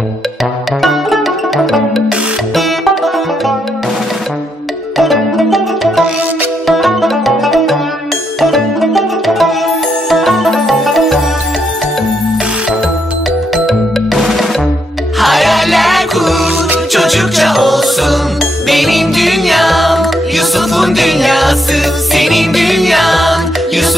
Thank you.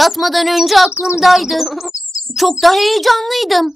Yatmadan önce aklımdaydı. Çok da heyecanlıydım.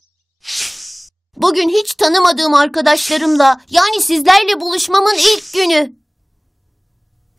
Bugün hiç tanımadığım arkadaşlarımla yani sizlerle buluşmamın ilk günü.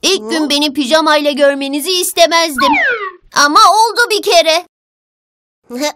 İlk gün beni pijamayla görmenizi istemezdim. Ama oldu bir kere.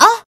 ah!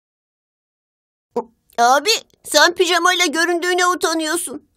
Abi sen pijamayla göründüğüne utanıyorsun.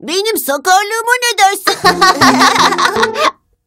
Benim sakarlığıma ne dersin?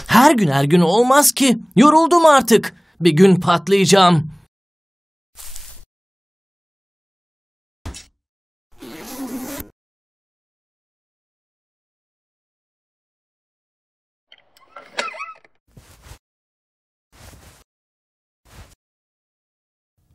Her gün her gün olmaz ki. Yoruldum artık. Bir gün patlayacağım.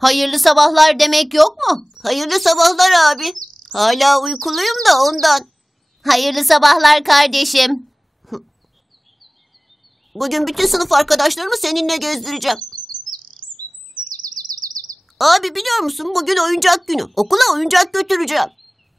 Hayırlı sabahlar demek yok mu? Hayırlı sabahlar abi. Hala uykuluyum da ondan. Hayırlı sabahlar kardeşim. Bugün bütün sınıf arkadaşlarımı seninle gezdireceğim. Abi biliyor musun bugün oyuncak günü. Okula oyuncak götüreceğim.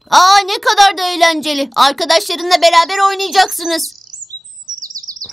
Aa ne kadar da eğlenceli. Arkadaşlarınla beraber oynayacaksınız.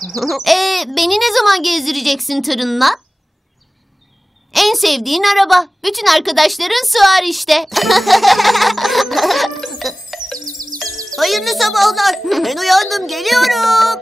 ee, beni ne zaman gezdireceksin tırınla? En sevdiğin araba. Bütün arkadaşların sığar işte. Hayırlı sabahlar. Ben uyandım geliyorum.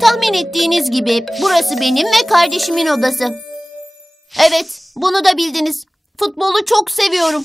Tahmin ettiğiniz gibi burası benim ve kardeşimin odası. Evet, bunu da bildiniz. Futbolu çok seviyorum.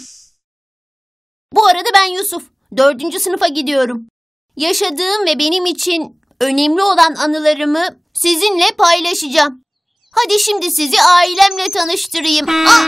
Bu arada ben Yusuf. Dördüncü sınıfa gidiyorum. Yaşadığım ve benim için önemli olan anılarımı sizinle paylaşacağım. Hadi şimdi sizi ailemle tanıştırayım. Ah!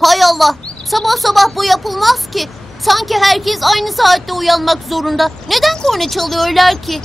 Hay Allah, sabah sabah bu yapılmaz ki. Sanki herkes aynı saatte uyanmak zorunda. Neden korna çalıyorlar ki?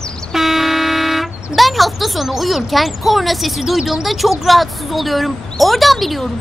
Ben hafta sonu uyurken korna sesi duyduğumda çok rahatsız oluyorum. Oradan biliyorum.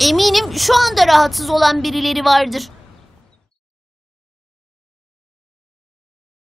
Eminim şu anda rahatsız olan birileri vardır.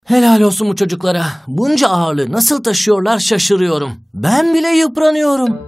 Helal olsun bu çocuklara. Bunca ağırlığı nasıl taşıyorlar şaşırıyorum. Ben bile yıpranıyorum.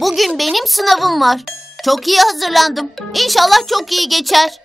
Bugün benim sınavım var. Çok iyi hazırlandım. İnşallah çok iyi geçer.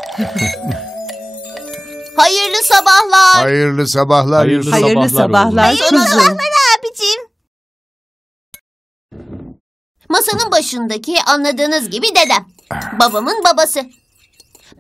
Hayırlı sabahlar. Hayırlı sabahlar Hayırlı Yusuf. sabahlar Hayırlı sabahlar oğlum. kuzum. abicim. Masanın başındaki anladığınız gibi dedem. Babamın babası.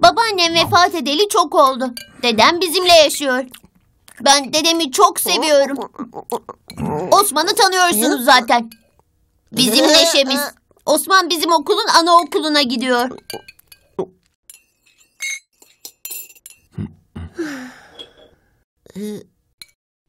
Babaannem vefat edeli çok oldu. Dedem bizimle yaşıyor. Ben dedemi çok seviyorum. Osman'ı tanıyorsunuz zaten. Bizim neşemiz. Osman bizim okulun anaokuluna gidiyor.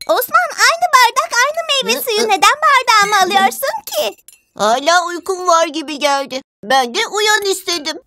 Osman aynı bardak aynı meyve suyu neden bardağımı alıyorsun ki? Hala uykum var gibi geldi. Ben de uyan istedim.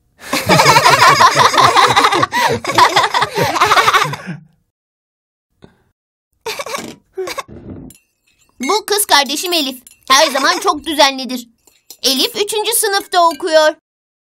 Bu kız kardeşim Elif. Her zaman çok düzenlidir. Elif üçüncü sınıfta okuyor.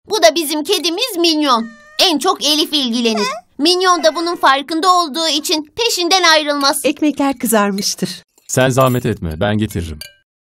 Bu da bizim kedimiz Minyon. En çok Elif ilgilenir. Minyon da bunun farkında olduğu için peşinden ayrılmaz. Ekmekler kızarmıştır. Sen zahmet etme, ben getiririm.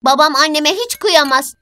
Babam anneme hiç kıyamaz.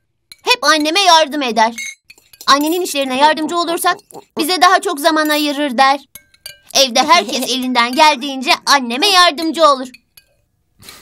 Hep anneme yardım eder. Annenin işlerine yardımcı olursak bize daha çok zaman ayırır der. Evde herkes elinden geldiğince anneme yardımcı olur.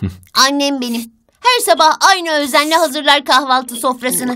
Annem benim. Her sabah aynı özenle hazırlar kahvaltı sofrasını.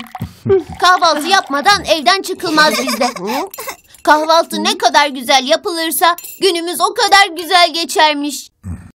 Kahvaltı yapmadan evden çıkılmaz bizde. Kahvaltı ne kadar güzel yapılırsa günümüz o kadar güzel geçermiş.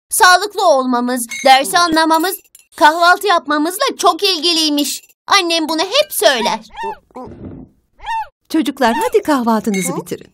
Sağlıklı olmamız, dersi anlamamız, kahvaltı yapmamızla çok ilgiliymiş. Annem bunu hep söyler. Çocuklar hadi kahvaltınızı bitirin.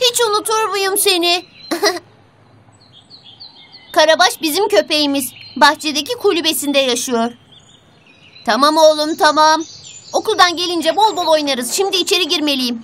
Hiç unutur muyum seni? Karabaş bizim köpeğimiz. Bahçedeki kulübesinde yaşıyor. Tamam oğlum tamam. Okuldan gelince bol bol oynarız. Şimdi içeri girmeliyim.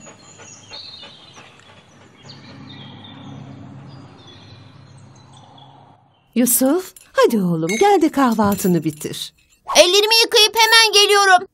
Yusuf, hadi oğlum gel de kahvaltını bitir. Ellerimi yıkayıp hemen geliyorum.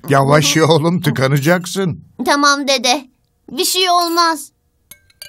Yavaş ye oğlum tıkanacaksın. Tamam dede. Bir şey olmaz.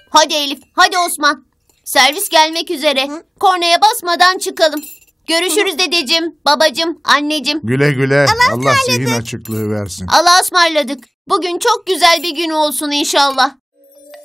Hadi Elif, hadi Osman. Servis gelmek üzere. Kornaya basmadan çıkalım. Görüşürüz dedeciğim, babacığım, anneciğim. Güle güle. Allah zihin açıklığı versin. Allah'a ısmarladık. Bugün çok güzel bir gün olsun inşallah.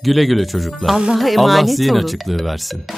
Güle güle çocuklar. Allah'a Allah emanet zihin olun. açıklığı versin.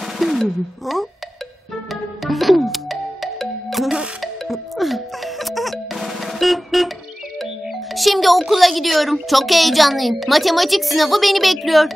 Şimdi okula gidiyorum. Çok heyecanlıyım. Matematik sınavı beni bekliyor.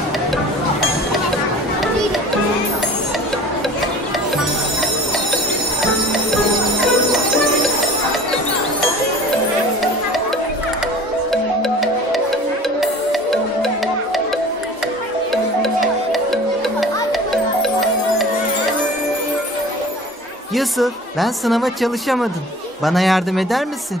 Yusuf, ben sınava çalışamadım. Bana yardım eder misin?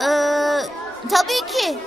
Ee, tabii ki.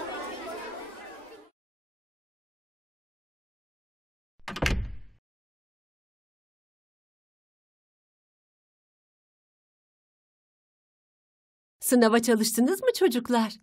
Sınava çalıştınız mı çocuklar?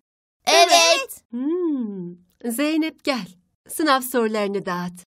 Evet. Hmm. Zeynep gel. Sınav sorularını dağıt.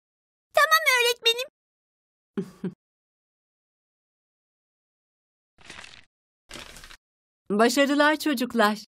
Öğretmenim. Başarılar çocuklar.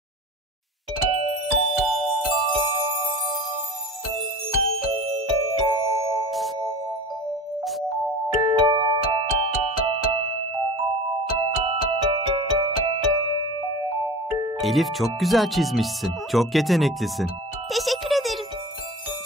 Elif çok güzel çizmişsin. Çok yeteneklisin. Teşekkür ederim.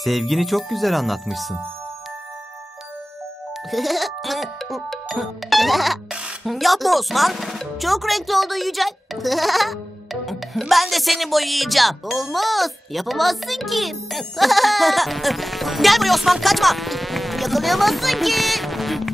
Sevgini çok güzel anlatmışsın. Yapma Osman. Çok renkli oldu Yücel. Ben de seni boyayacağım. Olmaz. Yapamazsın ki. Gel buraya Osman kaçma. Yakalayamazsın ki.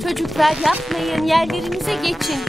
Çocuklar yapmayın yerlerinize geçin.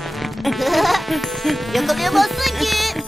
Yakalayamazsın ki.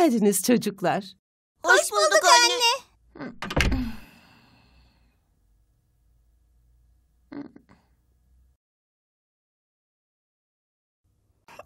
Geldiniz çocuklar. Hoş, bulduk anne.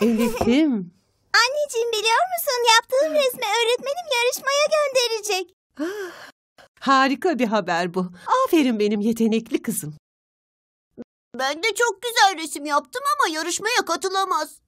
Elif'im. Anneciğim biliyor musun yaptığım resmi öğretmenim yarışmaya gönderecek. Harika bir haber bu. Aferin benim yetenekli kızım. Ben de çok güzel resim yaptım ama yarışmaya katılamaz.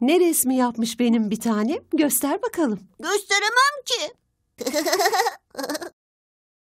Ne resmi yapmış benim bir tanem? Göster bakalım. Gösteremem ki.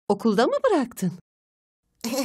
Okulda mı bıraktın?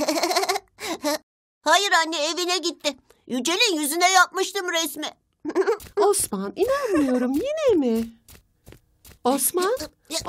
Hayır anne evine gitti. Yücel'in yüzüne yapmıştım resmi. Osman inanmıyorum yine mi? Osman,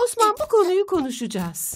Osman bu konuyu konuşacağız.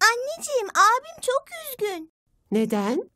Anneciğim abim çok üzgün. Neden?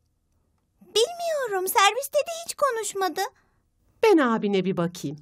Bilmiyorum serviste de hiç konuşmadı. Ben abine bir bakayım.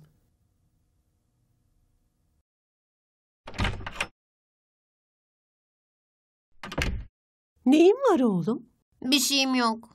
Neyin var oğlum? Bir şeyim yok.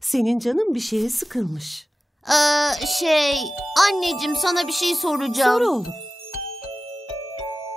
Senin canın bir şeye sıkılmış. Ee, şey anneciğim sana bir şey soracağım. Sor oğlum.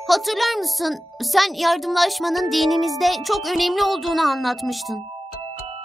Hatırlar mısın? Sen yardımlaşmanın dinimizde çok önemli olduğunu anlatmıştın.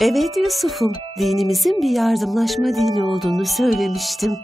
Evet Yusuf'um, dinimizin bir yardımlaşma dini olduğunu söylemiştim.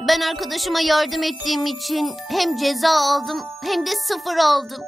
Ben arkadaşıma yardım ettiğim için hem ceza aldım hem de sıfır aldım.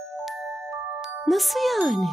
Nasıl yani?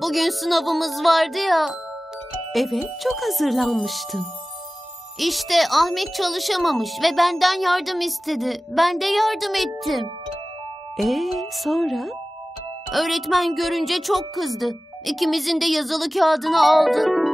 Bugün sınavımız vardı ya. Evet, çok hazırlanmıştın. İşte Ahmet çalışamamış ve benden yardım istedi. Ben de yardım ettim. Ee, sonra? Öğretmen görünce çok kızdı. İkimizin de yazılı kağıdını aldı.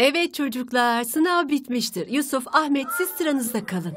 Evet çocuklar, sınav bitmiştir. Yusuf, Ahmet siz sıranızda kalın.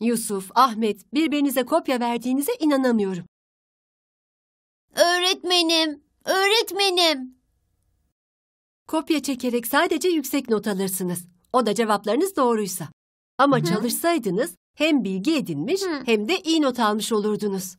Yusuf, Ahmet birbirinize kopya verdiğinize inanamıyorum. Öğretmenim, öğretmenim. Kopya çekerek sadece yüksek not alırsınız. O da cevaplarınız doğruysa. Ama çalışsaydınız hem bilgi edinmiş Hı. hem de iyi not almış olurdunuz.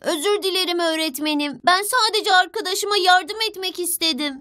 Özür dilerim öğretmenim. Ben sadece arkadaşıma yardım etmek istedim.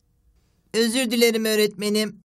Özür dilerim öğretmenim.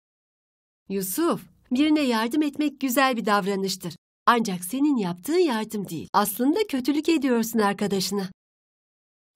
Yusuf, birine yardım etmek güzel bir davranıştır. Ancak senin yaptığın yardım değil. Aslında kötülük ediyorsun arkadaşına.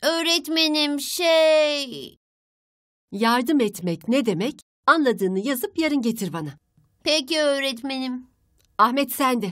Öğretmenim şey... Yardım etmek ne demek? Anladığını yazıp yarın getir bana. Peki öğretmenim. Ahmet sen de.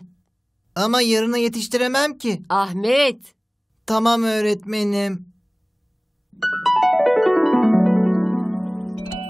Ama yarına yetiştiremem ki. Ahmet. Tamam öğretmenim.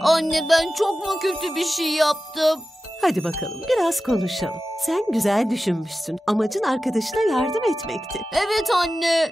Anne ben çok mu kötü bir şey yaptım? Hadi bakalım biraz konuşalım. Sen güzel düşünmüşsün. Amacın arkadaşına yardım etmekti. Evet anne.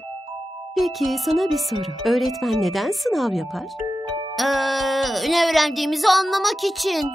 Peki sana bir soru. Öğretmen neden sınav yapar? Ee, ne öğrendiğimizi anlamak için.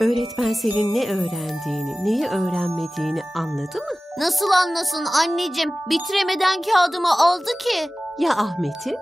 Öğretmen senin ne öğrendiğini, neyi öğrenmediğini anladı mı? Nasıl anlasın anneciğim? Bitiremeden kağıdımı aldı ki. Ya Ahmet'i?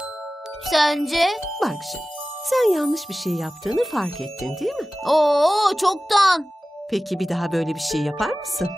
Sence? Bak şimdi. Sen yanlış bir şey yaptığını fark ettin değil mi? Oo çoktan. Peki bir daha böyle bir şey yapar mısın?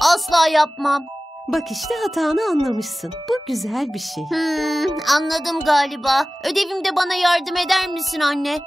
Asla yapmam. Bak işte hatanı anlamışsın. Bu güzel bir şey. Hmm, anladım galiba. Ödevimde bana yardım eder misin anne?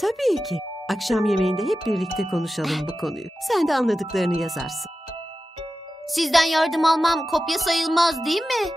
Tabii ki. Akşam yemeğinde hep birlikte konuşalım bu konuyu. Sen de anladıklarını yazarsın. Sizden yardım almam kopya sayılmaz değil mi?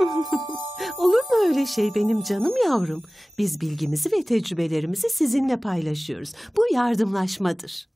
Olur mu öyle şey benim canım yavrum? Biz bilgimizi ve tecrübelerimizi sizinle paylaşıyoruz. Bu yardımlaşmadır.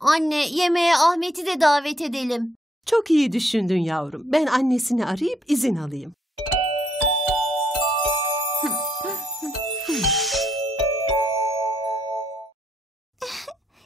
Anne yemeğe Ahmet'i de davet edelim. Çok iyi düşündün yavrum. Ben annesini arayıp izin alayım.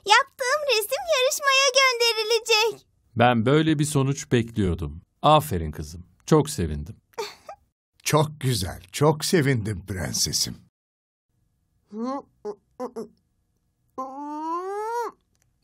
Yaptığım resim yarışmaya gönderilecek. Ben böyle bir sonuç bekliyordum. Aferin kızım. Çok sevindim. Çok güzel, çok sevindim prensesim.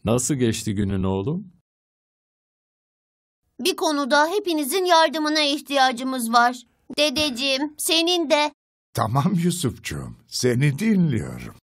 Nasıl geçti günün oğlum? Bir konuda hepinizin yardımına ihtiyacımız var. Dedeciğim, senin de. Tamam Yusufcuğum, seni dinliyorum.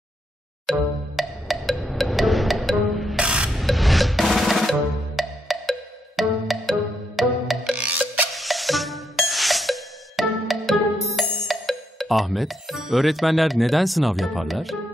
Ahmet, öğretmenler neden sınav yaparlar?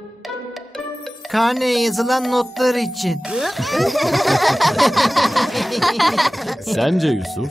Karneye yazılan notlar için. Sence Yusuf?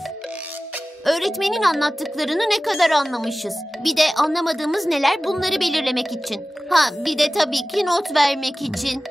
Öğretmenin anlattıklarını ne kadar anlamışız. Bir de anlamadığımız neler bunları belirlemek için. Ha bir de tabii ki not vermek için.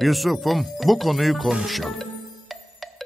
Yusuf'um, bu konuyu konuşalım.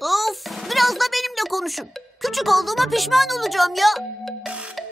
Of biraz da benimle konuşun. Küçük olduğuma pişman olacağım ya.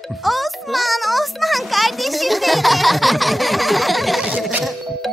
Osman, Osman kardeşim benim.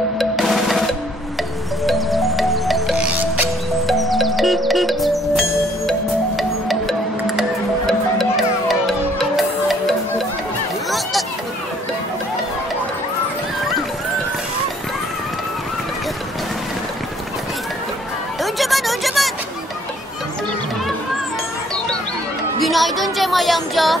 Günaydın Cemal amca.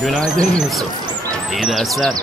Günaydın Yusuf. İyi dersler.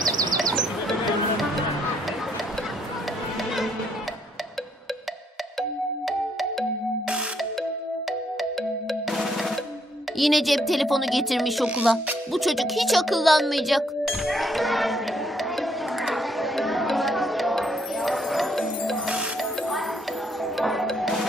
Yine cep telefonu getirmiş okula. Bu çocuk hiç akıllanmayacak.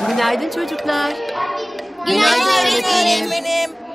Günaydın çocuklar. Günaydın öğretmenim.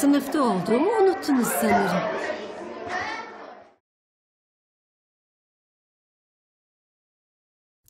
Sınıfta olduğumu unuttunuz sanırım.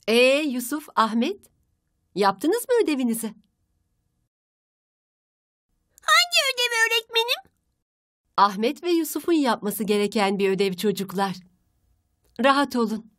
Ee Yusuf, Ahmet, yaptınız mı ödevinizi? Hangi ödevi öğretmenim? Ahmet ve Yusuf'un yapması gereken bir ödev çocuklar. Rahat olun.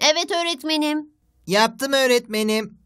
Evet öğretmenim. Yaptım öğretmenim.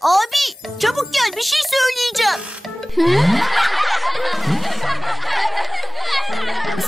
Abi, çabuk gel bir şey söyleyeceğim.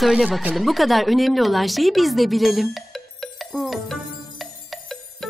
Söyle bakalım bu kadar önemli olan şeyi biz de bilelim.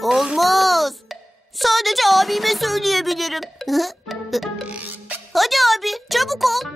Olmaz. Sadece abime söyleyebilirim. Hadi abi çabuk ol.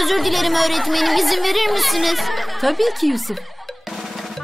Özür dilerim öğretmenim. İzin verir misiniz? Tabii ki Yusuf.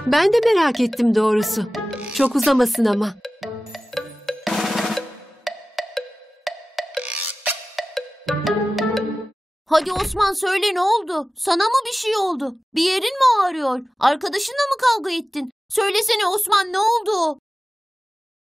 Ben de merak ettim doğrusu. Çok uzamasın ama. Hadi Osman söyle ne oldu? Sana mı bir şey oldu? Bir yerin mi ağrıyor? Arkadaşınla mı kavga ettin? Söylesene Osman ne oldu?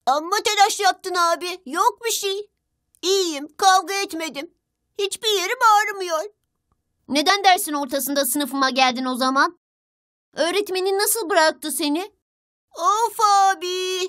Amma telaş yaptın abi. Yok bir şey. İyiyim kavga etmedim. Hiçbir yerim ağrımıyor. Neden dersin ortasında sınıfıma geldin o zaman? Öğretmenin nasıl bıraktı seni? Of abi.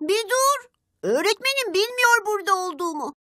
Bir dur. Öğretmenim bilmiyor burada olduğumu.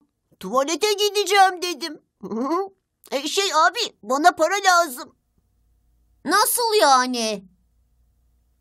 Tuvalete gideceğim dedim. E, şey abi bana para lazım. Nasıl yani?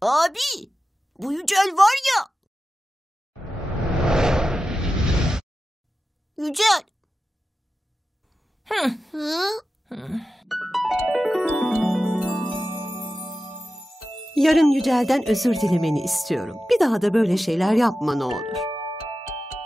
Abi bu Yücel var ya. Yücel. Hı? Yarın Yücel'den özür dilemeni istiyorum. Bir daha da böyle şeyler yapma ne olur.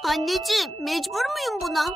Anneciğim mecbur muyum buna?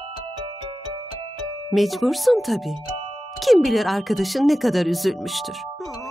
Mecbursun tabii. Kim bilir arkadaşın ne kadar üzülmüştür.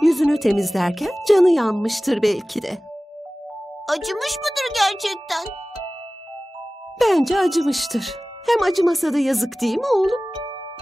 Yüzünü temizlerken canı yanmıştır belki de. Acımış mıdır gerçekten? Bence acımıştır. Hem acımasa da yazık değil mi oğlum?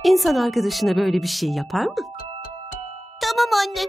İnsan arkadaşına böyle bir şey yapar mı? Tamam anne.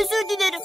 Özür dilerim.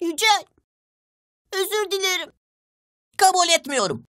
Yücel. Özür dilerim. Kabul etmiyorum.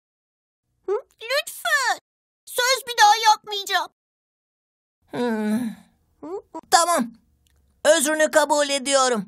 Hı? Lütfen. Söz bir daha yapmayacağım. Hmm. Tamam. Özrünü kabul ediyorum.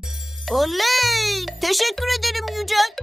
Oley! Teşekkür ederim Yücel.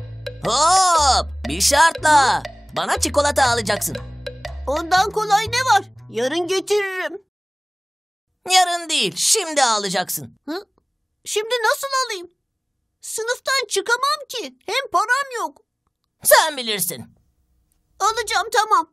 Hop! Bir şartla. Bana çikolata alacaksın. Ondan kolay ne var? Yarın getiririm. Yarın değil, şimdi alacaksın. Hı? Şimdi nasıl alayım? Sınıftan çıkamam ki. Hem param yok. Sen bilirsin. Alacağım tamam.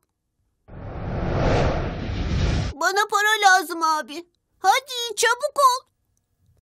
Bana para lazım abi. Hadi çabuk ol.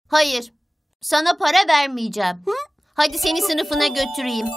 Hayır. Sana para vermeyeceğim. Hadi seni sınıfına götüreyim.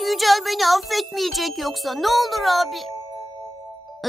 Yücel beni affetmeyecek yoksa ne olur abi.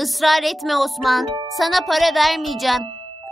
Israr etme Osman. Sana para vermeyeceğim.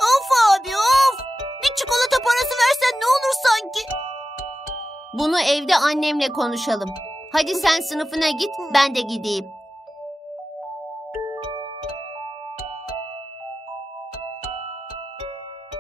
Of abi of. Bir çikolata parası versen ne olur sanki. Bunu evde annemle konuşalım. Hadi sen sınıfına git, ben de gideyim.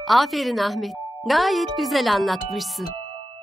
Aferin Ahmet. Gayet güzel anlatmışsın.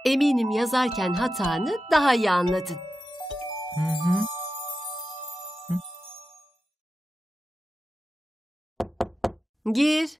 Eminim yazarken hatanı daha iyi anladın. Hı hı. Gir.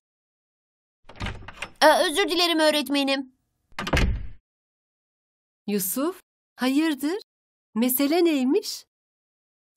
Ee, özür dilerim öğretmenim. Yusuf, hayırdır? Mesele neymiş?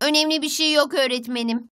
Önemli bir şey yok öğretmenim.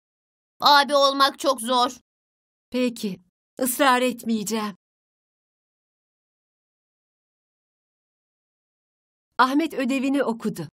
Abi olmak çok zor. Peki, ısrar etmeyeceğim. Ahmet ödevini okudu.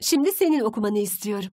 Şimdi senin okumanı istiyorum.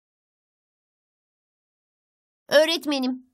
Öğretmenim,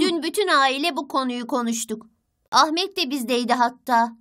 dün bütün aile bu konuyu konuştuk. Ahmet de bizdeydi hatta.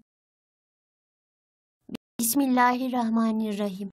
Bismillahirrahmanirrahim.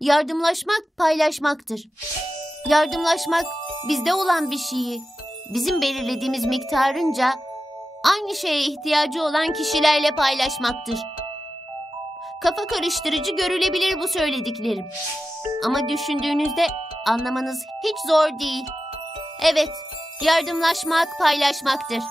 Yardımlaşmak paylaşmaktır. Yardımlaşmak bizde olan bir şeyi bizim belirlediğimiz miktarınca aynı şeye ihtiyacı olan kişilerle paylaşmaktır. Kafa karıştırıcı görülebilir bu söylediklerim. Ama düşündüğünüzde anlamanız hiç zor değil. Evet, yardımlaşmak paylaşmaktır.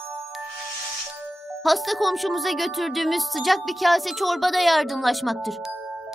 Hasta komşumuza götürdüğümüz sıcak bir kase çorbada yardımlaşmaktır.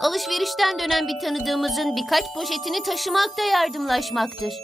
Alışverişten dönen bir tanıdığımızın birkaç poşetini taşımak da yardımlaşmaktır.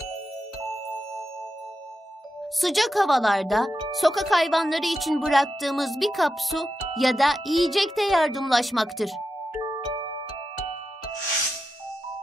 Sıcak havalarda sokak hayvanları için bıraktığımız bir kap su ya da yiyecek de yardımlaşmaktır.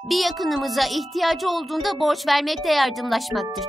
Bir yakınımıza ihtiyacı olduğunda borç vermek de yardımlaşmaktır.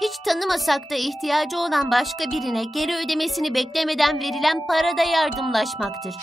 Hiç tanımasak da ihtiyacı olan başka birine geri ödemesini beklemeden verilen para da yardımlaşmaktır.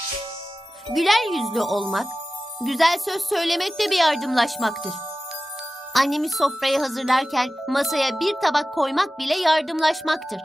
Güler yüzlü olmak, güzel söz söylemek de bir yardımlaşmaktır. Annemi sofrayı hazırlarken masaya bir tabak koymak bile yardımlaşmaktır.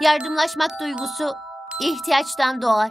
Yardımlaşmak duygusu ihtiyaçtan doğar.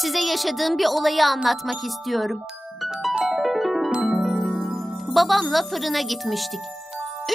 Size yaşadığım bir olayı anlatmak istiyorum. Babamla fırına gitmiştik.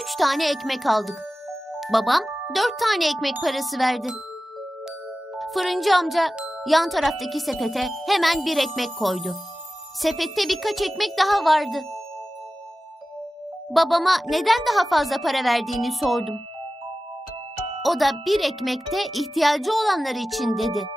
Üç tane ekmek aldık. Babam dört tane ekmek parası verdi. Fırıncı amca yan taraftaki sepete hemen bir ekmek koydu. Sepette birkaç ekmek daha vardı. Babama neden daha fazla para verdiğini sordum. O da bir ekmekte ihtiyacı olanlar için dedi.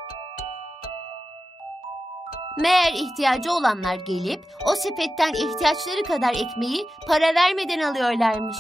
Meğer ihtiyacı olanlar gelip o sepetten ihtiyaçları kadar ekmeği para vermeden alıyorlarmış.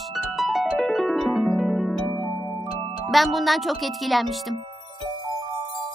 Ben bundan çok etkilenmiştim.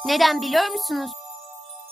Neden biliyor musunuz?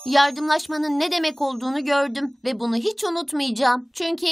Yardımlaşmanın ne demek olduğunu gördüm ve bunu hiç unutmayacağım. Çünkü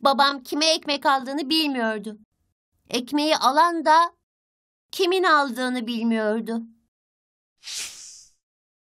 babam kime ekmek aldığını bilmiyordu. Ekmeği alan da kimin aldığını bilmiyordu.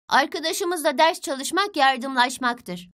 Arkadaşımızla ders çalışmak yardımlaşmaktır.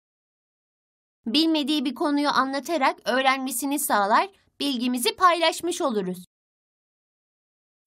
Bilmediği bir konuyu anlatarak öğrenmesini sağlar, bilgimizi paylaşmış oluruz.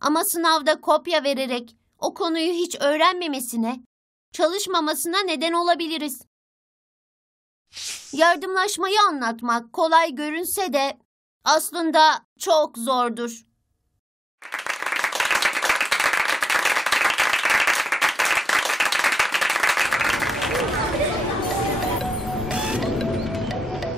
Ama sınavda kopya vererek o konuyu hiç öğrenmemesine, çalışmamasına neden olabiliriz. Yardımlaşmayı anlatmak kolay görünse de aslında çok zordur.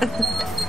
Sana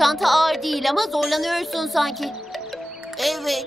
Çanta ağır değil ama zorlanıyorsun sanki. Evet.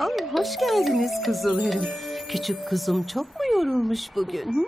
Aa, hoş geldiniz kuzularım. Küçük kuzum çok mu yorulmuş bugün? hı?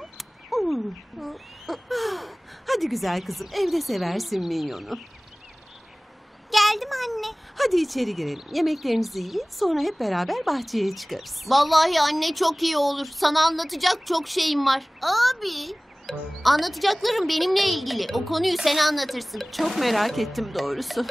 Hmm. Ah, Hadi güzel kızım evde seversin minyonu. Gel Hadi içeri girelim. Yemeklerinizi yiyin sonra hep beraber bahçeye çıkarız. Vallahi anne çok iyi olur. Sana anlatacak çok şeyim var. Abi. Anlatacaklarım benimle ilgili. O konuyu sen anlatırsın. Çok merak ettim doğrusu.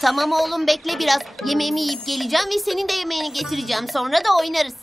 Tamam oğlum bekle biraz. Yemeğimi yiyip geleceğim ve senin de yemeğini getireceğim. Sonra da oynarız.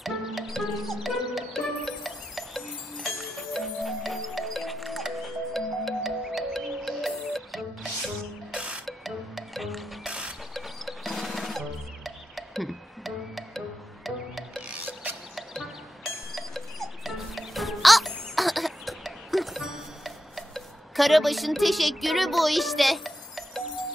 Karabaş'ın teşekkürü bu işte.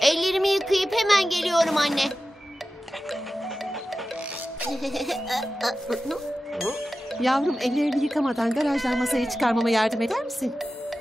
Ellerimi yıkayıp hemen geliyorum anne. Yavrum ellerini yıkamadan garajdan masaya çıkarmama yardım eder misin?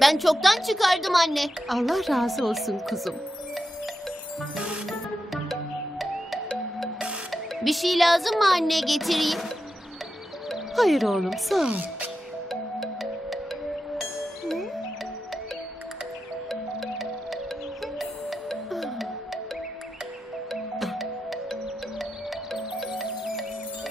Ben çoktan çıkardım anne. Allah razı olsun kuzum. Bir şey lazım mı anne getireyim? Hayır oğlum sağ ol.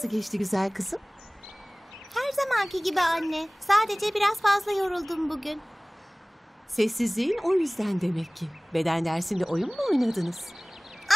Nasıl geçti güzel kızım? Her zamanki gibi anne. Sadece biraz fazla yoruldum bugün. Sessizliğin o yüzden demek ki. Beden dersinde oyun mu oynadınız?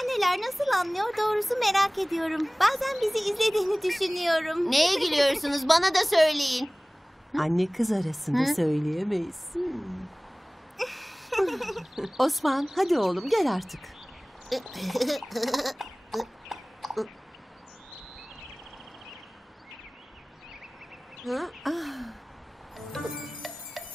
Anneler nasıl anlıyor doğrusu merak ediyorum. Bazen bizi izlediğini düşünüyorum. Neye gülüyorsunuz bana da söyleyin. Anne kız arasında Hı? söyleyemeyiz. Osman hadi oğlum gel artık.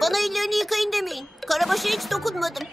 Bana ellerini yıkayın demeyin. Karabaş'a hiç dokunmadım.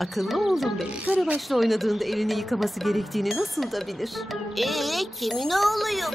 Akıllı oğlum benim. Karabaş'la oynadığında elini yıkaması gerektiğini nasıl da bilir. Ee kimin oğluyum?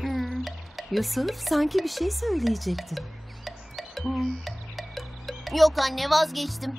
Hmm, Yusuf sanki bir şey söyleyecektin. hmm. Yok anne vazgeçtim.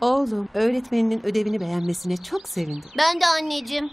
Oğlum öğretmeninin ödevini beğenmesine çok sevindim. Ben de anneciğim.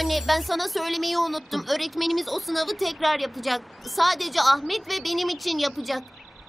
Anne ben sana söylemeyi unuttum. Öğretmenimiz o sınavı tekrar yapacak. Sadece Ahmet ve benim için yapacak.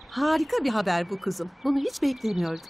Harika bir haber bu kuzum. Bunu hiç beklemiyordum.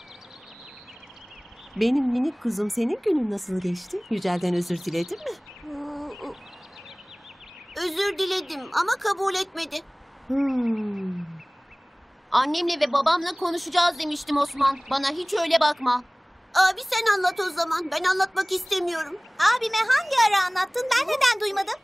Benim minik kuzum senin günün nasıl geçti? Yücel'den özür diledin mi? Özür diledim ama kabul etmedi. Hmm. Annemle ve babamla konuşacağız demiştim Osman. Bana hiç öyle bakma. Abi sen anlat o zaman. Ben anlatmak istemiyorum. Abime hangi ara anlattın ben neden duymadım?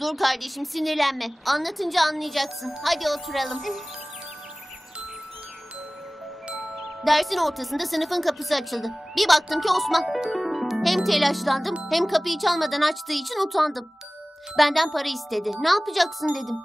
Dur kardeşim sinirlenme. Anlatınca anlayacaksın. Hadi oturalım. Dersin ortasında sınıfın kapısı açıldı. Bir baktım ki Osman. Hem telaşlandım hem kapıyı çalmadan açtığı için utandım. Benden para istedi. Ne yapacaksın dedim.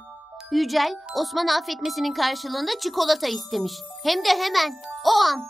Yücel Osman'ı affetmesinin karşılığında çikolata istemiş. Hem de hemen o an.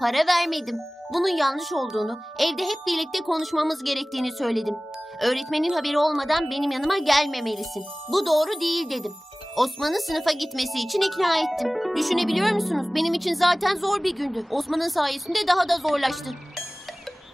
Para vermedim. Bunun yanlış olduğunu, evde hep birlikte konuşmamız gerektiğini söyledim. Öğretmenin haberi olmadan benim yanıma gelmemelisin. Bu doğru değil dedim. Osman'ın sınıfa gitmesi için ikna ettim. Düşünebiliyor musunuz? Benim için zaten zor bir gündü. Osman'ın sayesinde daha da zorlaştı.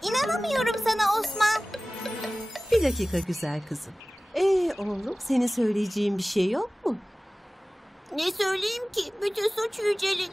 İnanamıyorum sana Osman. Bir dakika güzel kızım. Ee oğlum senin söyleyeceğin bir şey yok mu? Ne söyleyeyim ki? Bütün suç Yücel'in.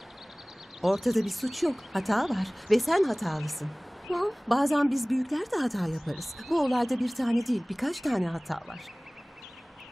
Ortada bir suç yok. Hata var ve sen hatalısın. Hı? Bazen biz büyükler de hata yaparız. Bu olayda bir tane değil birkaç tane hata var.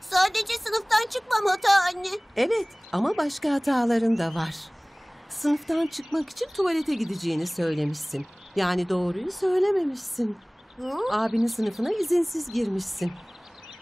Sadece sınıftan çıkmam hata anne. Evet ama başka hataların da var. Sınıftan çıkmak için tuvalete gideceğini söylemişsin. Yani doğruyu söylememişsin. Hı? Abinin sınıfına izinsiz girmişsin.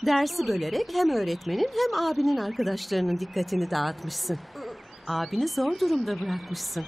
Dersi bölerek hem öğretmenin hem abinin arkadaşlarının dikkatini dağıtmışsın. Abini zor durumda bırakmışsın.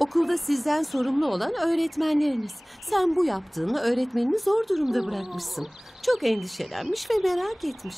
Okulda sizden sorumlu olan öğretmenleriniz. Sen bu yaptığını öğretmenini zor durumda bırakmışsın. Çok endişelenmiş ve merak etmiş.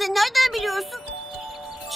Nereden biliyorsun?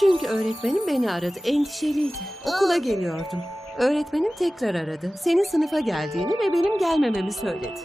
Çünkü öğretmenim beni aradı. Endişeliydi. Okula geliyordum. Öğretmenim tekrar aradı. Senin sınıfa geldiğini ve benim gelmememi söyledi.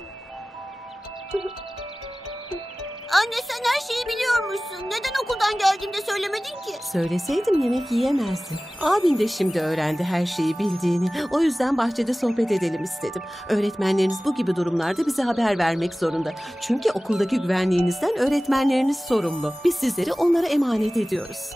Anne sen her şeyi biliyormuşsun. Neden okuldan geldiğinde söylemedin ki? Söyleseydim yemek yiyemezdin. Abin de şimdi öğrendi her şeyi bildiğini. O yüzden bahçede sohbet edelim istedim. Öğretmenleriniz bu gibi durumlarda bize haber vermek zorunda. Çünkü okuldaki güvenliğinizden öğretmenleriniz sorumlu. Biz sizleri onlara emanet ediyoruz.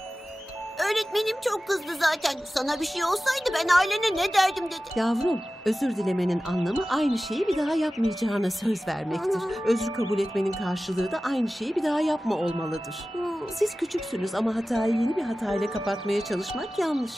Öğretmenim çok kızdı zaten. Sana bir şey olsaydı ben ailene ne derdim dedi. Yavrum, özür dilemenin anlamı aynı şeyi bir daha yapmayacağına söz vermektir. Özür kabul etmenin karşılığı da aynı şeyi bir daha yapma olmalıdır. Siz küçüksünüz ama hatayı yeni bir hatayla kapatmaya çalışmak yanlış.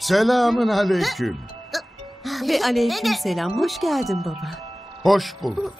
Selamın aleyküm. Ve aleyküm selam, hoş geldin baba. Hoş bulduk.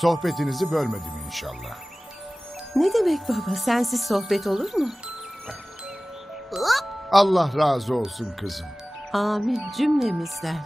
Sohbetinizi bölmedim inşallah. Ne demek baba, sensiz sohbet olur mu? Allah razı olsun kızım. Amin cümlemizden.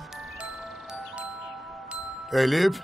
Elif,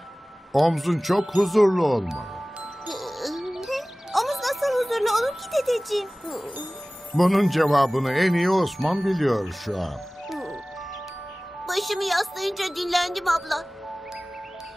omzun çok huzurlu olmalı. Omuz nasıl huzurlu olur ki dedeciğim? Bunun cevabını en iyi Osman biliyor şu an. Başımı yaslayınca dinlendim abla.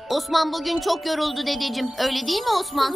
Osman bugün çok yoruldu dedeciğim. Öyle değil mi Osman?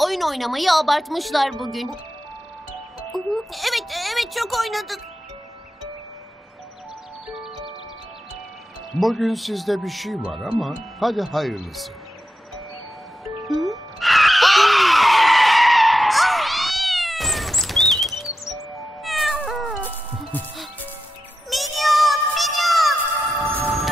Oyun oynamayı abartmışlar bugün. Evet, evet çok oynadık. Bugün sizde bir şey var ama hadi hayırlısı. Minyon,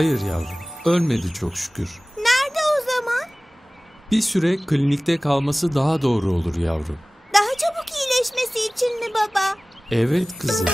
Hayır yavrum, ölmedi çok şükür. Nerede o zaman? Bir süre klinikte kalması daha doğru olur yavrum. Daha çabuk iyileşmesi için mi baba? Evet kızım.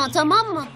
Çıkma tamam mı?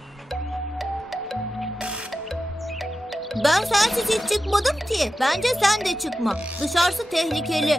Ben sensiz hiç çıkmadım ki. Bence sen de çıkma. Dışarısı tehlikeli.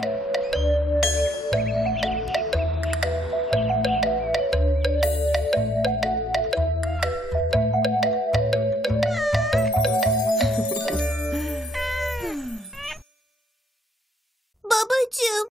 Babacığım,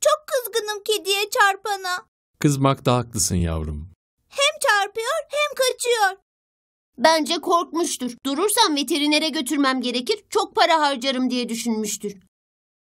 çok kızgınım kediye çarpana. Kızmakta haklısın yavrum. Hem çarpıyor hem kaçıyor. Bence korkmuştur. Durursam veterinere götürmem gerekir. Çok para harcarım diye düşünmüştür.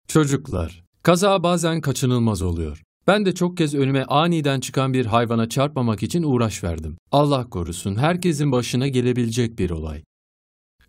Çocuklar, kaza bazen kaçınılmaz oluyor. Ben de çok kez önüme aniden çıkan bir hayvana çarpmamak için uğraş verdim. Allah korusun herkesin başına gelebilecek bir olay.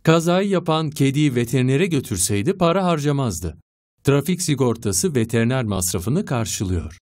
Kazayı yapan kediyi veterinere götürseydi para harcamazdı. Trafik sigortası veteriner masrafını karşılıyor.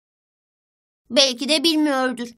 Belki de bilmiyordur.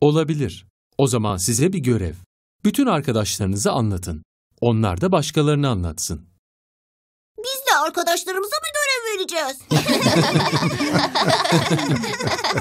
Olabilir. O zaman size bir görev. Bütün arkadaşlarınızı anlatın. Onlar da başkalarını anlatsın. Biz de arkadaşlarımıza bir görev vereceğiz.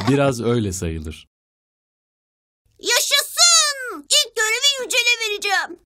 Biraz öyle sayılır. Yaşasın! İlk görevi Yücel'e vereceğim.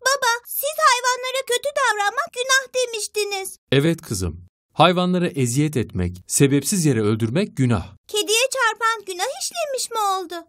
Baba, siz hayvanlara kötü davranmak günah demiştiniz. Evet kızım. Hayvanlara eziyet etmek, sebepsiz yere öldürmek günah. Kediye çarpan günah işlemiş mi oldu?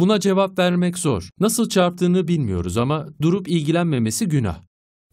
Buna cevap vermek zor. Nasıl çarptığını bilmiyoruz ama durup ilgilenmemesi günah.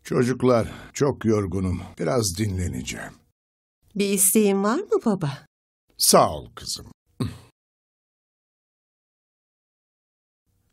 Çocuklar, çok yorgunum. Biraz dinleneceğim. Bir isteğin var mı baba? Sağ ol kızım.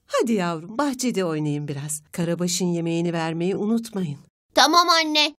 Hadi yavrum bahçede oynayın biraz. Karabaş'ın yemeğini vermeyi unutmayın. Tamam anne.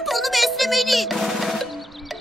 Getirip onu beslemeliyim.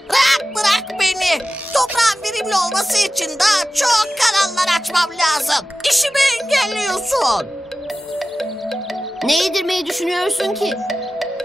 Bırak bırak beni. Toprağın verimli olması için daha çok kanallar açmam lazım. İşimi engelliyorsun. Ne yedirmeyi düşünüyorsun ki?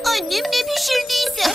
Annem ne pişirdiyse.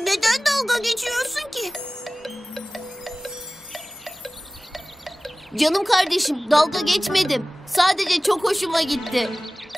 Neden dalga geçiyorsun ki? Canım kardeşim dalga geçmedim. Sadece çok hoşuma gitti.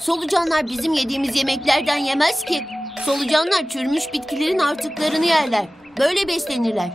Solucanlar bizim yediğimiz yemeklerden yemez ki. Solucanlar çürümüş bitkilerin artıklarını yerler. Böyle beslenirler.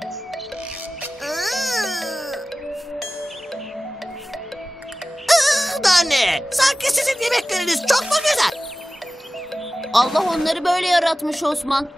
Da ne? Sanki sizin yemekleriniz çok mu güzel? Allah onları böyle yaratmış Osman.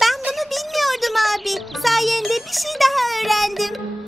Ben bunu bilmiyordum abi. Sayende bir şey daha öğrendim.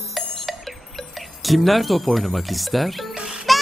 Kimler top oynamak ister? Ben,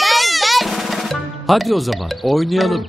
ben, ben. Hadi o zaman oynayalım.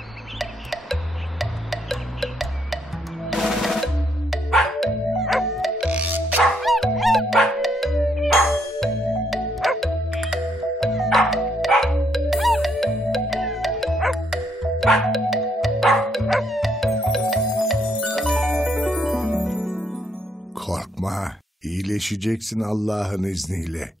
iyileşeceksin Allah'ın izniyle.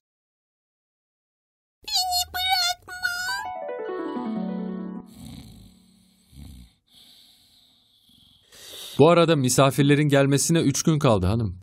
Bu arada misafirlerin gelmesine üç gün kaldı hanım.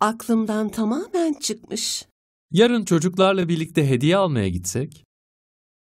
Aklımdan tamamen çıkmış. Yarın çocuklarla birlikte hediye almaya gitsek?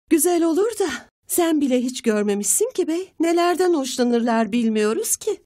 Güzel olur da sen bile hiç görmemişsin ki bey. Nelerden hoşlanırlar bilmiyoruz ki.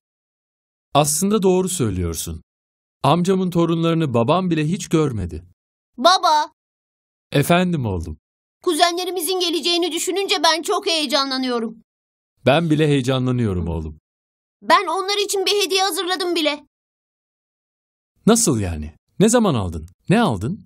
Aslında doğru söylüyorsun. Amcamın torunlarını babam bile hiç görmedi. Baba, Efendim oğlum, kuzenlerimizin geleceğini düşününce ben çok heyecanlanıyorum. ben bile heyecanlanıyorum oğlum. Ben onlar için bir hediye hazırladım bile. Nasıl yani? Ne zaman aldın? Ne aldın?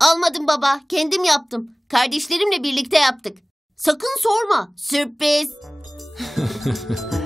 Almadım baba, kendim yaptım. Kardeşlerimle birlikte yaptık. Sakın sorma, sürpriz.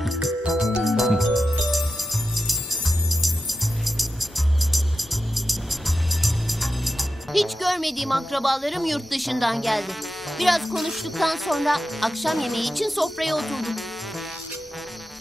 Hiç görmediğim akrabalarım yurt dışından geldi. Biraz konuştuktan sonra akşam yemeği için sofraya oturdum.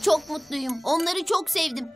Çok mutluyum. Onları çok sevdim.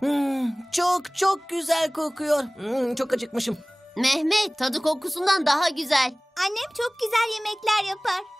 Hmm, çok çok güzel kokuyor. Hmm, çok acıkmışım. Mehmet tadı kokusundan daha güzel. Annem çok güzel yemekler yapar.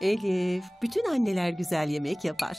Elif, bütün anneler güzel yemek yapar.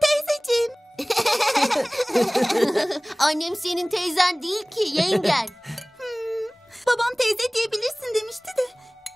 Teyzeciğim. Annem senin teyzen değil ki yengen. Babam teyze diyebilirsin demişti de.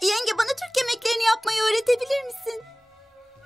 Yenge bana Türk yemeklerini yapmayı öğretebilir misin?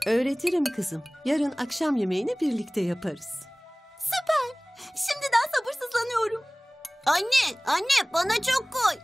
Öğretirim kızım. Yarın akşam yemeğini birlikte yaparız. Süper. Şimdiden sabırsızlanıyorum. Anne, anne bana çok koy.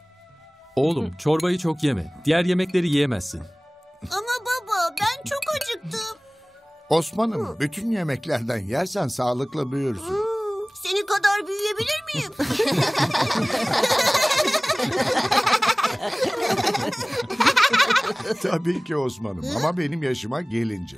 Oğlum, çorbayı çok yeme. Diğer yemekleri yiyemezsin. Ama baba ben çok acıktım. Osman'ım bütün yemeklerden yersen sağlıklı büyürsün. Hmm, Seni kadar büyüyebilir miyim? Tabii ki Osman'ım ama benim yaşıma gelince.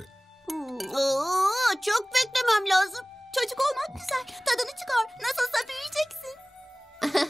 Aa, çok beklemem lazım. Çocuk olmak güzel. Tadını çıkar. Nasılsa büyüyeceksin.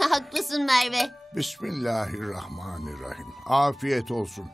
Haklısın Merve. Bismillahirrahmanirrahim. Afiyet olsun.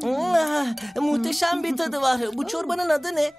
Hmm, muhteşem bir tadı var. Bu çorbanın adı ne?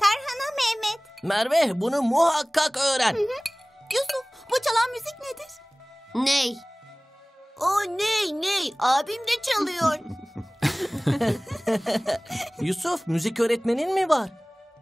Tarhana Mehmet. Merve bunu muhakkak öğren. Yusuf bu çalan müzik nedir? Ney? O ney ney abim de çalıyor. Yusuf müzik öğretmenin mi var?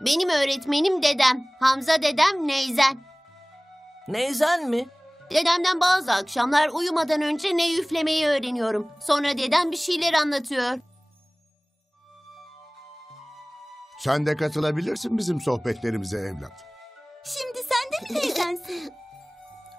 Benim öğretmenim dedem. Hamza dedem Neyzen. Neyzen mi? Dedemden bazı akşamlar uyumadan önce ne üflemeyi öğreniyorum. Sonra dedem bir şeyler anlatıyor. Sen de katılabilirsin bizim sohbetlerimize evlat. Şimdi sen de mi teyzensin?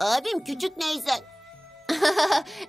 abim küçük neyzen.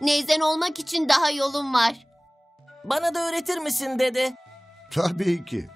Neyzen olmak için daha yolum var. Bana da öğretir misin dede? Tabii ki.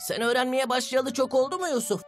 Sen öğrenmeye başlayalı çok oldu mu Yusuf?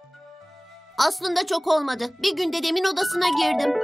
Aslında çok olmadı. Bir gün dedemin odasına girdim.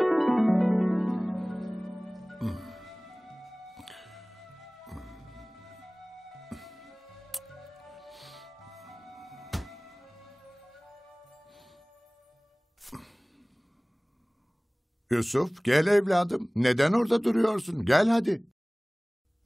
Yusuf gel evladım. Neden orada duruyorsun? Gel hadi.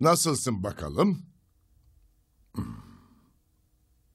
Nasılsın bakalım?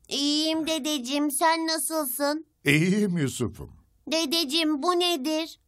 İyiyim dedeciğim. Sen nasılsın? İyiyim Yusuf'um. Dedeciğim bu nedir?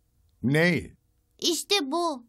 Ney? İşte bu.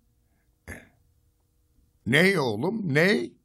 Ney oğlum? Ney?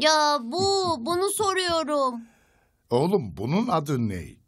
Ya bu. Bunu soruyorum. Oğlum bunun adı ney?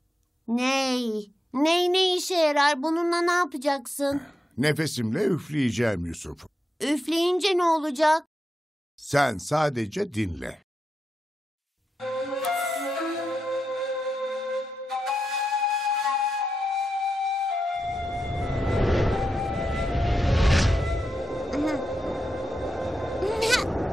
Ney? Ney ne işe yarar? Bununla ne yapacaksın? Nefesimle üfleyeceğim Yusuf. Üfleyince ne olacak? Sen sadece dinle.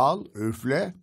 Al, üfle.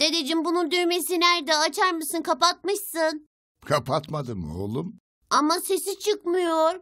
Dedeciğim bunun düğmesi nerede? Açar mısın? Kapatmışsın. Kapatmadım oğlum. Ama sesi çıkmıyor.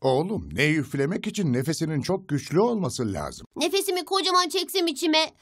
Oğlum ne üflemek için nefesinin çok güçlü olması lazım. Nefesimi kocaman çeksem içime.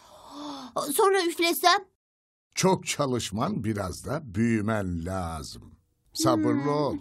Sonra üflesem. Çok çalışman biraz da büyümen lazım. Sabırlı ol.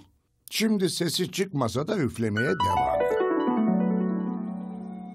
Şimdi sesi çıkmasa da üflemeye devam et.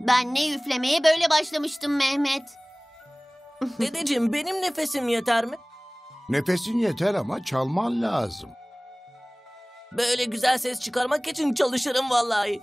Ben ne üflemeye böyle başlamıştım Mehmet. Dedeciğim benim nefesim yeter mi? Nefesin yeter ama çalman lazım. Böyle güzel ses çıkarmak için çalışırım vallahi.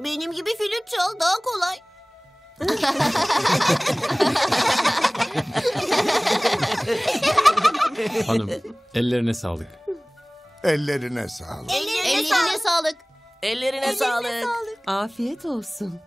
Benim gibi flüt çal daha kolay. Hanım, ellerine sağlık. Ellerine sağlık. Ellerine sağlık. Ellerine sağlık. Afiyet olsun.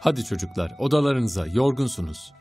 Hadi çocuklar, odalarınıza, yorgunsunuz.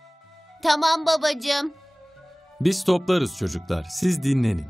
Tamam babacığım. Biz toplarız çocuklar, siz dinlenin.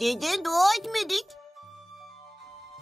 Dede dua etmedik.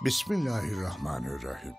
Bismillahirrahmanirrahim.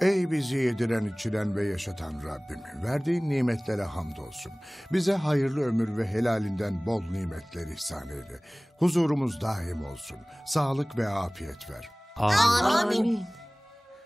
Ey bizi yediren, içiren ve yaşatan Rabbim, verdiğin nimetlere hamdolsun. Bize hayırlı ömür ve helalinden bol nimetler ihsan eyle. Huzurumuz daim olsun. Sağlık ve afiyet ver. Amin. Amin.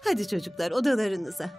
Hadi çocuklar odalarınıza.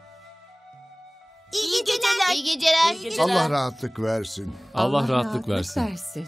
İyi geceler. İyi geceler. İyi geceler. Allah rahatlık versin. Allah rahatlık versin. versin.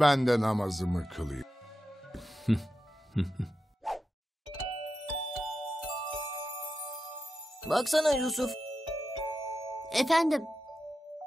Ben de namazımı kılayım. Baksana Yusuf. Efendim,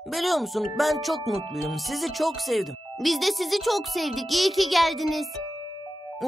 Biliyor musun ben çok mutluyum. Sizi çok sevdim. biz de sizi çok sevdik. İyi ki geldiniz.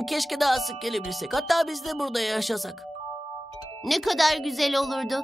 Keşke daha sık gelebilsek. Hatta biz de burada yaşasak. Ne kadar güzel olurdu.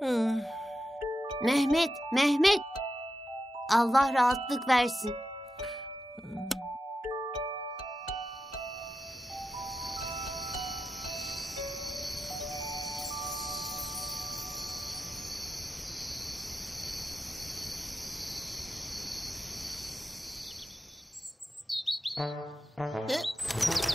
Hmm. Mehmet, Mehmet. Allah rahatlık versin.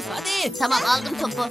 Mısınız? Hadi. Tamam aldım topu.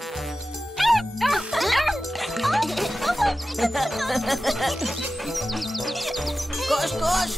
Koş koş.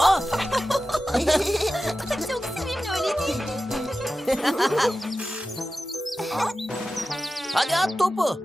Ah. Çok sevimli öyle değil mi? Hadi at topu.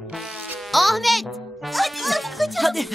Ahmet, Hadi çabuk kaçalım. Hadi.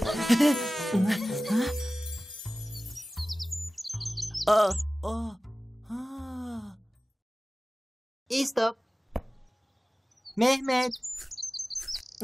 Aa. Mehmet.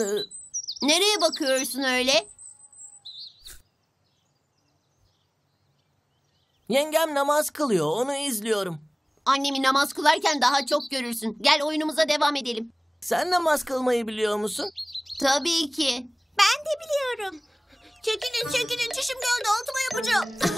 Ee, nereye bakıyorsun öyle? Yengem namaz kılıyor. Onu izliyorum. Annemi namaz kılarken daha çok görürsün. Gel oyunumuza devam edelim. Sen namaz kılmayı biliyor musun? Tabii ki. Ben de biliyorum. Çekilin çekilin çişim geldi altıma yapacağım.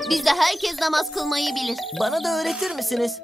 Bizde herkes namaz kılmayı bilir. Bana da öğretir misiniz?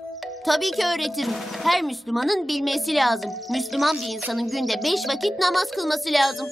Tabii ki öğretirim. Her Müslümanın bilmesi lazım. Müslüman bir insanın günde beş vakit namaz kılması lazım.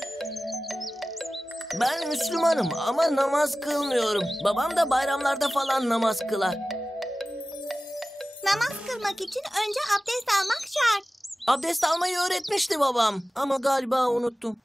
Ben Müslümanım ama namaz kılmıyorum. Babam da bayramlarda falan namaz kılar. Namaz kılmak için önce abdest almak şart. Abdest almayı öğretmişti babam ama galiba unuttum.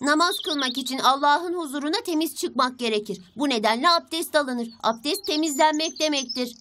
Namaz kılmak için Allah'ın huzuruna temiz çıkmak gerekir. Bu nedenle abdest alınır. Abdest temizlenmek demektir.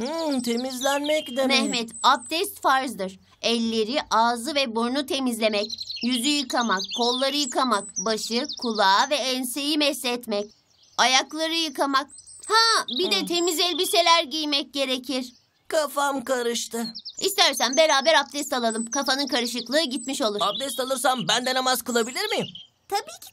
Hmm, temizlenmek demek. Mehmet, abdest farzdır. Elleri, ağzı ve burnu temizlemek, yüzü yıkamak, kolları yıkamak, başı, kulağı ve enseyi mesletmek, ayakları yıkamak. Ha, bir de temiz elbiseler giymek gerekir. Kafam karıştı. İstersen beraber abdest alalım. Kafanın karışıklığı gitmiş olur. Abdest alırsam ben de namaz kılabilir miyim? Tabii ki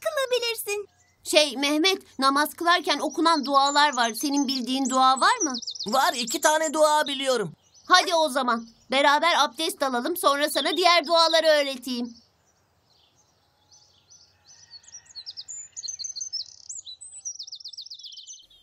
kılabilirsin. Şey Mehmet, namaz kılarken okunan dualar var. Senin bildiğin dua var mı? Var iki tane dua biliyorum. Hadi o zaman. Beraber abdest alalım sonra sana diğer duaları öğreteyim.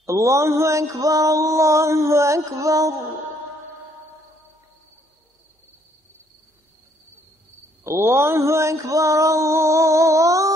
Allahu Ekber, Allahu Ekber. Allahu Ekber, Allahu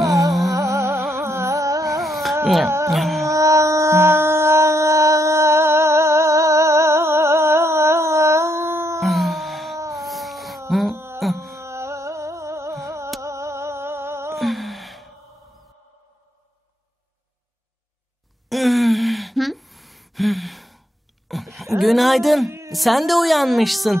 Günaydın. Sen de uyanmışsın.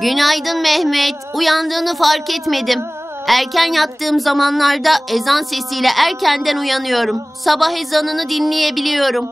Günaydın Mehmet. Uyandığını fark etmedim. Erken yattığım zamanlarda ezan sesiyle erkenden uyanıyorum. Sabah ezanını dinleyebiliyorum.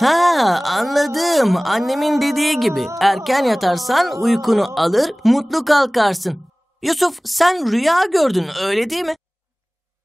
Ha anladım. Annemin dediği gibi erken yatarsan uykunu alır, mutlu kalkarsın. Yusuf sen rüya gördün öyle değil mi?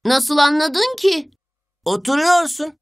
Nasıl anladın ki? Oturuyorsun.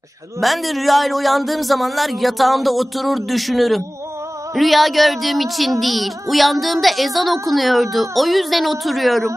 Ben de rüyayla uyandığım zamanlar yatağımda oturur düşünürüm. Rüya gördüğüm için değil. Uyandığımda ezan okunuyordu. O yüzden oturuyorum.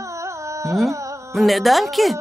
Hı? Neden ki?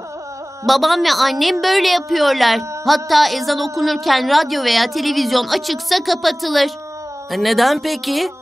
Babam ve annem böyle yapıyorlar. Hatta ezan okunurken radyo veya televizyon açıksa kapatılır. E, Neden peki?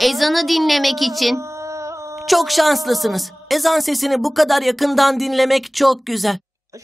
Ezanı dinlemek için. Çok şanslısınız. Ezan sesini bu kadar yakından dinlemek çok güzel.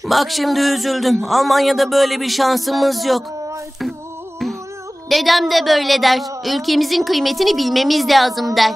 Bak şimdi üzüldüm. Almanya'da böyle bir şansımız yok. Dedem de böyle der. Ülkemizin kıymetini bilmemiz lazım der.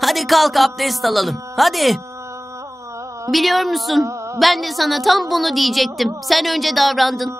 Hadi kalk abdest alalım. Hadi. Biliyor musun? Ben de sana tam bunu diyecektim. Sen önce davrandın.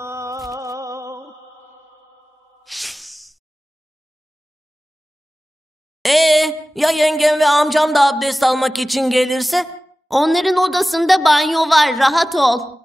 Ee, ya yengem ve amcam da abdest almak için gelirse? Onların odasında banyo var. Rahat ol.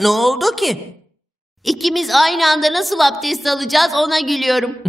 Ne oldu ki? İkimiz aynı anda nasıl abdest alacağız ona gülüyorum.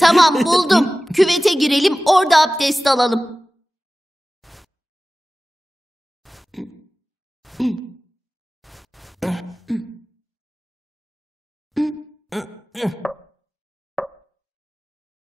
tamam buldum. Küvete girelim orada abdest alalım.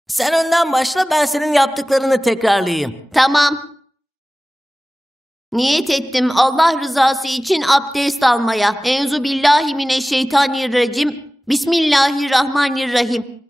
Sen önden başla ben senin yaptıklarını tekrarlayayım. Tamam. Niyet ettim Allah rızası için abdest almaya. Enzu billahi mineşşeytanirracim. Bismillahirrahmanirrahim.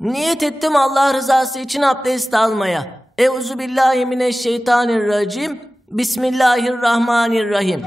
Niyet ettim Allah rızası için abdest almaya. Euzu billahi mineşşeytanirracim. Bismillahirrahmanirrahim.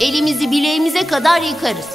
Elimizi bileğimize kadar yıkarız.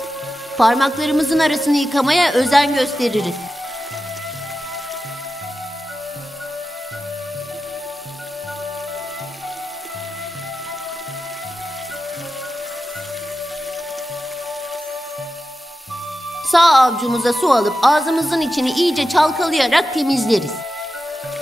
Parmaklarımızın arasını yıkamaya özen gösteririz. Sağ avucumuza su alıp ağzımızın içini iyice çalkalayarak temizleriz.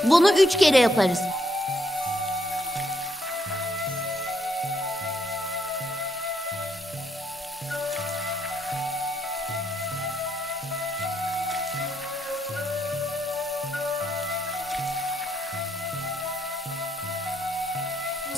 Bunu üç kere yaparız.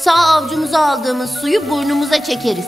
Sağ avucumuza aldığımız suyu burnumuza çekeriz.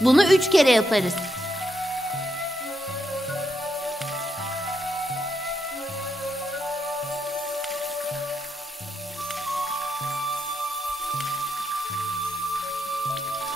Bunu üç kere yaparız.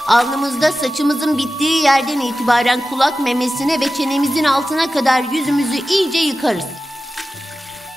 Alnımızda saçımızın bittiği yerden itibaren kulak memesine ve çenemizin altına kadar yüzümüzü iyice yıkarız.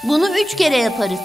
Bunu üç kere yaparız.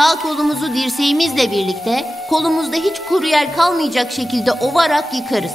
Sağ kolumuzu dirseğimizle birlikte kolumuzda hiç kuru yer kalmayacak şekilde ovarak yıkarız.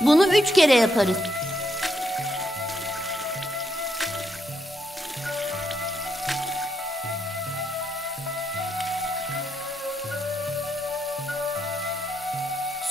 Bunu üç kere yaparız.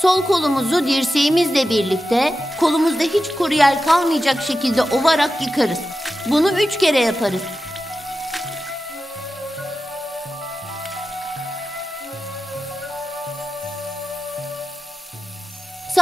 Sol kolumuzu dirseğimizle birlikte kolumuzda hiç kuru yer kalmayacak şekilde ovarak yıkarız. Bunu üç kere yaparız.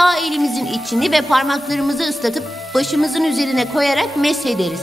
Sağ elimizin içini ve parmaklarımızı ıslatıp başımızın üzerine koyarak mesederiz.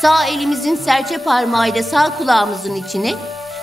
Sağ elimizin serçe parmağıyla sağ kulağımızın içini,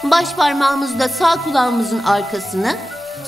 baş parmağımızla sağ kulağımızın arkasını,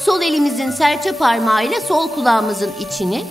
sol elimizin serçe parmağıyla sol kulağımızın içini,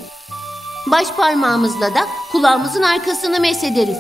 baş parmağımızla da kulağımızın arkasını mesederiz.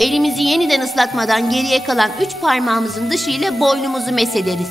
Elimizi yeniden ıslatmadan geriye kalan üç parmağımızın dışıyla boynumuzu mesederiz.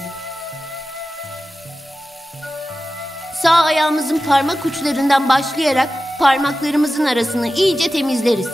Sağ ayağımızın parmak uçlarından başlayarak parmaklarımızın arasını iyice temizleriz.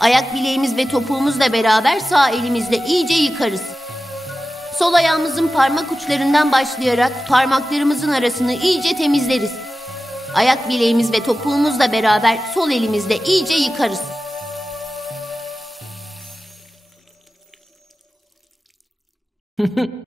Ayak bileğimiz ve topuğumuzla beraber sağ elimizle iyice yıkarız. Sol ayağımızın parmak uçlarından başlayarak parmaklarımızın arasını iyice temizleriz. Ayak bileğimiz ve topuğumuzla beraber sol elimizle iyice yıkarız.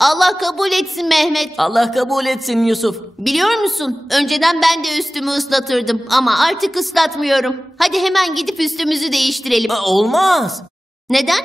Allah kabul etsin Mehmet. Allah kabul etsin Yusuf. Biliyor musun? Önceden ben de üstümü ıslatırdım ama artık ıslatmıyorum. Hadi hemen gidip üstümüzü değiştirelim. Aa, Olmaz. Neden?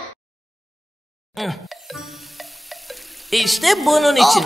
İşte bunun için.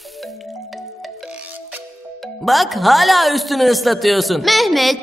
Bak hala üstünü ıslatıyorsun. Mehmet,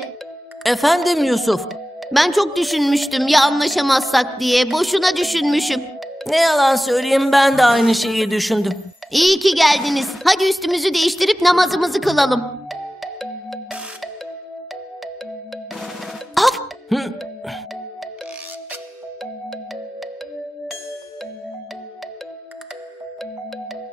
Efendim Yusuf. ben çok düşünmüştüm ya anlaşamazsak diye. Boşuna düşünmüşüm. Ne yalan söyleyeyim ben de aynı şeyi düşündüm. İyi ki geldiniz. Hadi üstümüzü değiştirip namazımızı kılalım.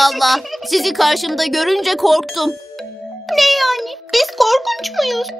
Allah, sizi karşımda görünce korktum. Ne yani? Biz korkunç muyuz?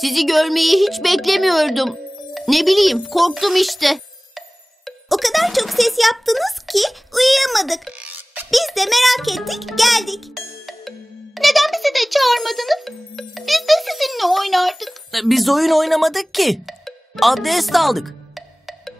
Sizi görmeyi hiç beklemiyordum. Ne bileyim, korktum işte. O kadar çok ses yaptınız ki uyuyamadık. Biz de merak ettik geldik. Neden bizi de çağırmadınız? Biz de sizinle oynardık. Biz oyun oynamadık ki. Abdest aldık.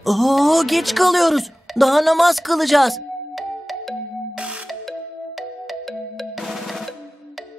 Oo geç kalıyoruz. Daha namaz kılacağız.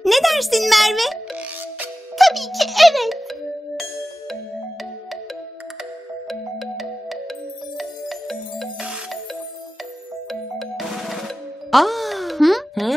Ne dersin Merve? Tabii ki evet. Aa,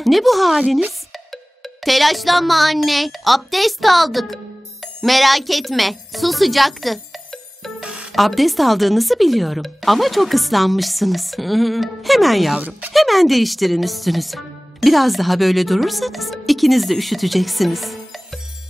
ne bu haliniz? Telaşlanma anne, abdest aldık. Merak etme, su sıcaktı. Abdest aldığınızı biliyorum ama çok ıslanmışsınız. Hemen yavrum, hemen değiştirin üstünüzü. Biraz daha böyle durursanız ikiniz de üşüteceksiniz.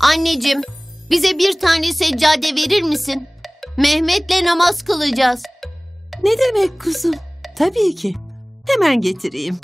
Anneciğim, bize bir tane seccade verir misin? Mehmet'le namaz kılacağız. Ne demek kuzum? Tabii ki. Hemen getireyim.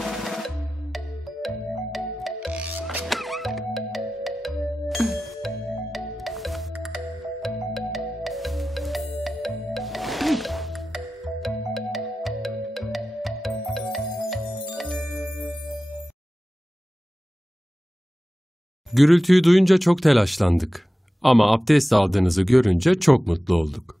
Gürültüyü duyunca çok telaşlandık. Ama abdest aldığınızı görünce çok mutlu olduk.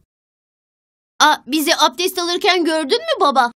Aa, bizi abdest alırken gördün mü baba?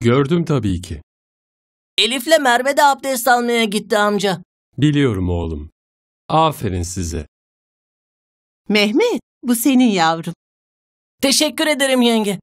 Gördüm tabii ki. Elif'le Merve de abdest almaya gitti amca. Biliyorum oğlum. Aferin size. Mehmet, bu senin yavrum. Teşekkür ederim yenge.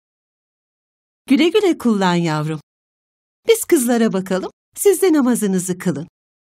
Güle güle kullan yavrum. Biz kızlara bakalım, siz de namazınızı kılın.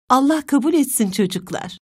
Allah kabul etsin çocuklar.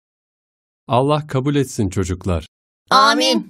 Allah kabul etsin çocuklar. Amin.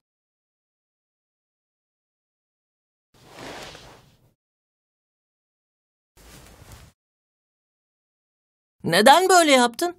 Neden böyle yaptın?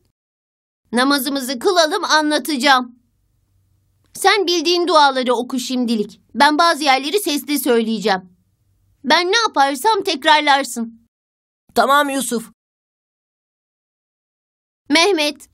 Namazımızı kılalım anlatacağım. Sen bildiğin duaları oku şimdilik. Ben bazı yerleri sesli söyleyeceğim. Ben ne yaparsam tekrarlarsın. Tamam Yusuf. Mehmet,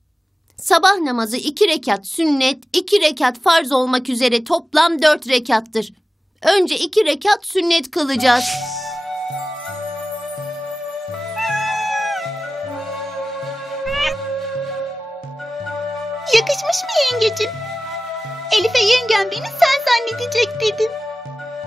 sabah namazı iki rekat sünnet, iki rekat farz olmak üzere toplam dört rekattır. Önce iki rekat sünnet kılacağız. Yakışmış mı yengecim? Elif'e yengem beni sen zannedecek dedim.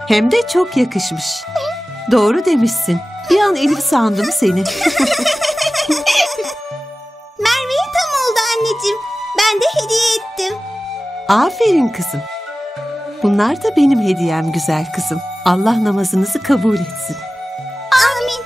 Hem de çok yakışmış. Doğru demişsin. Bir an Elif sandım seni. anneciğim. Ben de hediye ettim. Aferin kızım. Bunlar da benim hediyem güzel kızım. Allah namazınızı kabul etsin. Amin.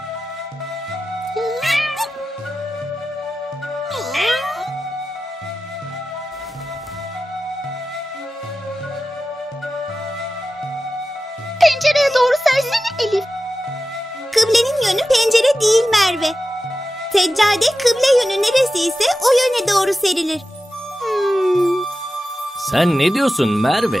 Sen ne diyorsun Merve?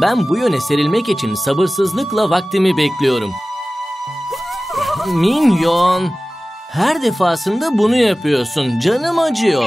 Ben bu yöne serilmek için sabırsızlıkla vaktimi bekliyorum. Minyon. Her defasında bunu yapıyorsun. Canım acıyor.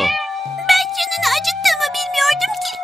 Ben canını acıttığımı bilmiyordum ki.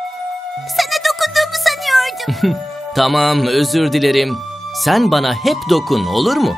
Sana dokunduğumu sanıyordum. Tamam, özür dilerim. Sen bana hep dokun, olur mu?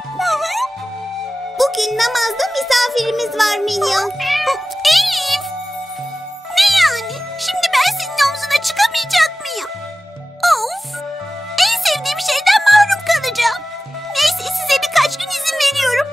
Neyse size birkaç gün izin veriyorum.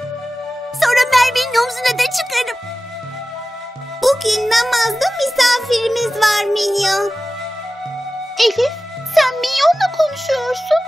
Sonra Merve'nin omzuna da çıkarım. Bugün namazda misafirimiz var Minyon. Elif, sen Minyon'la konuşuyorsun.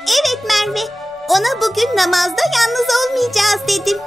Evet Merve, ona bugün namazda yalnız olmayacağız dedim.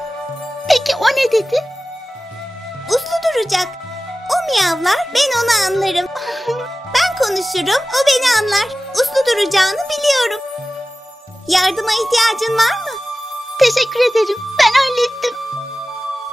Peki o ne dedi? Uslu duracak. O miyavlar, ben onu anlarım. ben konuşurum, o beni anlar. Uslu duracağını biliyorum. Yardıma ihtiyacın var mı? Teşekkür ederim, ben hallettim.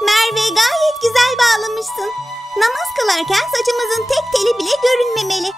Merve gayet güzel bağlamışsın. Namaz kılarken saçımızın tek teli bile görünmemeli.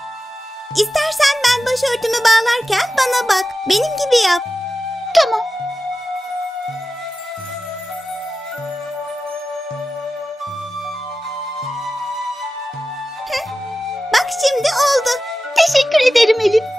İstersen ben başörtümü bağlarken bana bak. Benim gibi yap. Tamam. Bak şimdi oldu. Teşekkür ederim Elif.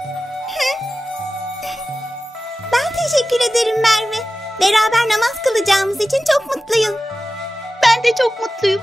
Teşekkür ederim Merve. Beraber namaz kılacağımız için çok mutluyum. Ben de çok mutluyum.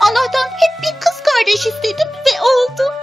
Allah'tan hep bir kız kardeş istedim ve oldu.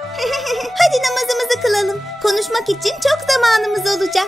Hadi namazımızı kılalım. Konuşmak için çok zamanımız olacak.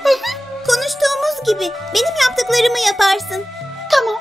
Konuştuğumuz gibi benim yaptıklarımı yaparsın. Tamam.